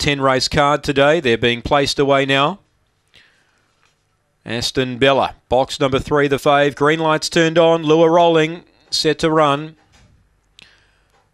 10 race card today. They're being placed away now. Aston Bella, box number three, the fave. Green lights turned on. Lure rolling, set to run.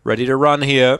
Ready to run here.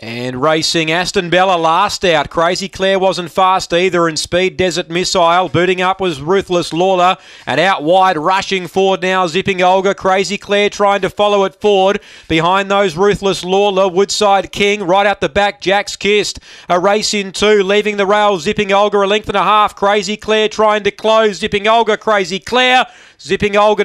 And racing Aston Bella last out. Crazy Claire wasn't fast either in speed. Desert Missile. Booting up was Ruthless Lawler. And out wide, rushing forward now, zipping Olga. Crazy Claire trying to follow it forward. Behind those, Ruthless Lawler. Woodside King. Right out the back, Jack's Kissed. A race in two. Leaving the rail, zipping Olga a length and a half. Crazy Claire trying to close. Zipping Olga. Crazy Claire. Zipping Olga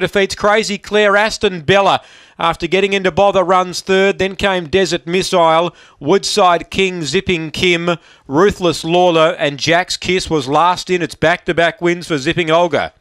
defeats Crazy Claire. Aston Bella after getting into bother runs third. Then came Desert Missile, Woodside King, Zipping Kim, Ruthless Lawler, and Jack's Kiss was last in. It's back to back wins for Zipping Olga.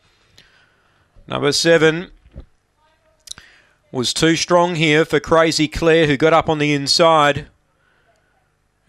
Number seven was too strong here for Crazy Claire, who got up on the inside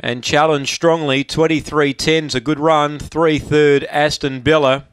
and challenged strongly. 23 10's a good run. Three third, Aston Bella.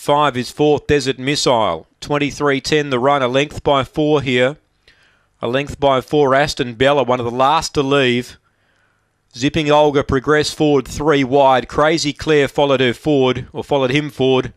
Five is fourth, Desert Missile. 23.10 the run, a length by four here. A length by four, Aston Bella, one of the last to leave. Zipping Olga progressed forward three wide. Crazy Claire followed her forward, or followed him forward,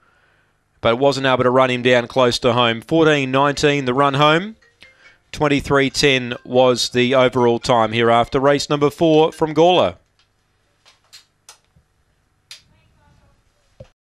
but wasn't able to run him down close to home. 14.19 the run home. 23.10 was the overall time here after race number four from Gawler.